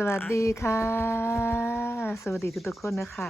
สวัสดีค่ะ สวัสดีทุกๆคนนะคะ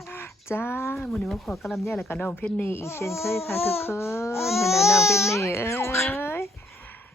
จ้าวันนี้ว่าขอกำลังแย่แล้วกับน้องเพชรนีอีกเช่นเคยค่ะ ทุกคนเห็นน้องเพชรนีเอ้ย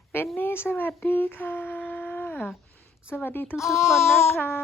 เพชรนีสวัสดีค่ะ สวัสดีทุกๆคนนะคะ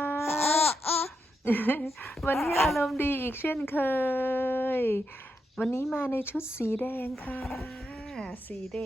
วันนี้อารมณ์ดีอีกเช่นเคย วันนี้มาในชุดสีแดงค่ะ สีแด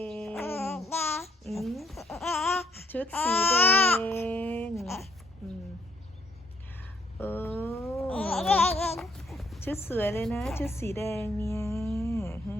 งอืมชุดสีแดงอืมโอ้ ชุดสวยเลยนะ ชุดสีแดงเนี่ยฮะ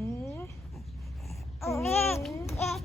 เอ้ยเอ้ย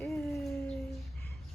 เอ้ย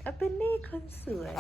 เอาเป็นนี่คนสวย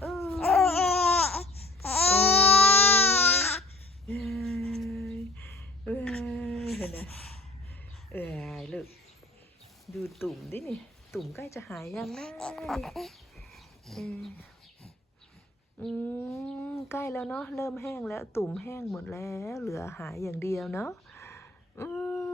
โอ้เอ้ยเอ้ยเห็นไหมเอ้ยลูกดูตุ่มดินี่ตุ่มใกล้จะหายยังนะอืม ใกล้แล้วเนาะเริ่มแห้งแล้วตุ่มแห้งหมดแล้ว เหลือหายอย่างเดียวเนาะอื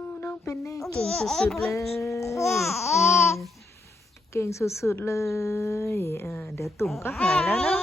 มน้องเป็นนี่เก่งสุดๆเลยเออเก่งสุดๆเลยเออเดี๋ยวตุ่มก็หายแล้วเนาะ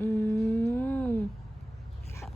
อืม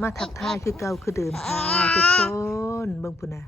มาทักทายคือเก่าคือเดิมค่ะทุกคนเบิ่งพุ่นนะ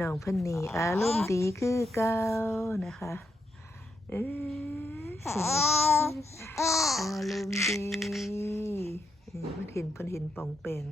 น้องเพิ่นนี่อารมณ์ดีคือเก่านะคะเอออารมณ์ดี เออมันเห็นเพิ่นเห็นป่องแปง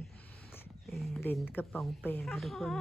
เออเล่นกับป่องแปงค่ะทุกคน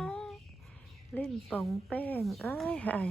เล่นป่องแป้งเอ้ยหาย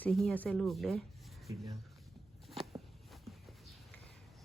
สิเฮียใส่ลูกเด้กินยัง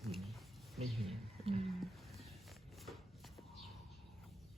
หืมไม่เห็น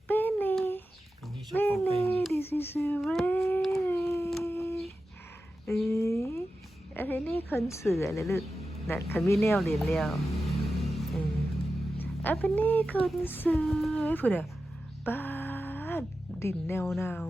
เบเน่เป็นที่ชเบอบของเป็เน่น this is a rain เอ้ยอะไรนี่คนเสือเลยลูกนั่นคันมีแนวเรียนแล้วเออ อันเป็นนี่คนเสือพูดอะป้าดดินแนวนาว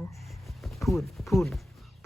พูนพูน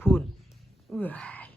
พูนเอ้ย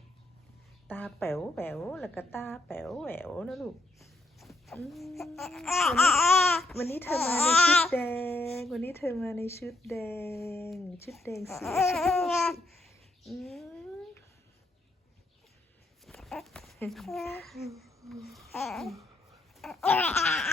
ตาแป๋วแป๋วแล้วก็ตาแป๋วแหววนะลูกอืมวันนี้วันนี้เธอมาในชุดแดง วันนี้เธอมาในชุดแดง ชุดแดงสวยชุดแดงสวยอืม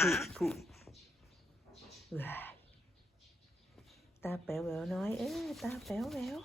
ผูผู ว้ยตาแป๋วแววน้อย เอ้ยตาแป๋วแวว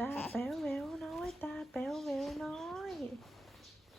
ตาแป๋วแววน้อย ตาแป๋วแววน้อย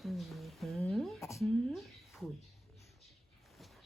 อืมหืมหืมผู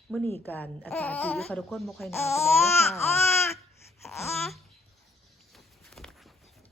เมื่อนี้การอากาศดีอยู่ค่ะทุกคนบ่ค่อยหนาวปานใดแล้วค่ะอืม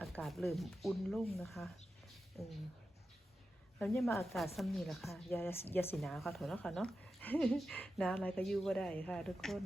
อากาศเริ่มอุ่นลงนะคะเออแล้วเนี่ยมาอากาศซ้ำนี่แหละค่ะยายาสีหนาวค่ะถอนเนาะค่ะเนาะน้ำอะไรก็อยู่บ่ได้ค่ะ ทุกคน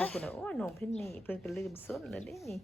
บางคนอะโอ้ยน้องเพ่นนี่เพิ่นก็ลืมส้นแล้วเด้นี่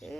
เอ้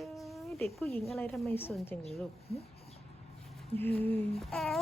ยเด็กผู้หญิงอะไรทำไมสนจังเลยลูกหึเฮ้ย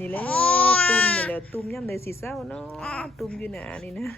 นี่แหละตุ่มนี่แหละตุ่มย่ำเลยสีเศร้าเนาะตุ่มอยู่หนานี่นะ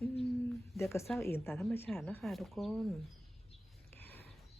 อืมเดี๋ยวก็เศร้าเองตามธรรมชาตินะคะทุกคน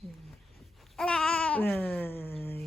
อืมเอ้ย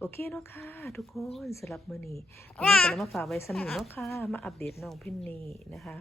โอเคเนาะค่ะ ทุกคนสำหรับมื้อนี้วันนี้ก็นำมาฝากไว้สนุกเนาะค่ะ มาอัปเดตน้องเพ่นนี่นะคะ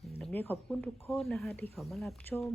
อืมลำไยขอบคุณทุกคนนะคะ ที่เขามารับชม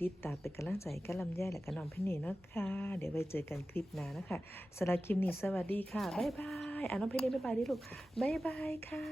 ติดตามเป็นกำลังใจกับลำไยและกับน้องเพ่นนี่เนาะค่ะเดี๋ยวไว้เจอกันคลิปหน้านะคะสำหรับคลิปนี้สวัสดีค่ะบ๊ายบายอะน้องเพ่นนี่บ๊ายบายดิลูกบ๊ายบายค่ะ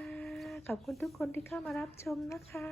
ขอบคุณทุกคนที่เข้ามารับชมนะคะ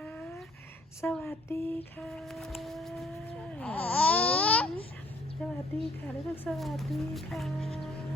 สวัสดีค่ะ สวัสดีค่ะลูกสวัสดีค่ะ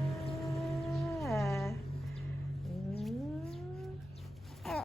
系。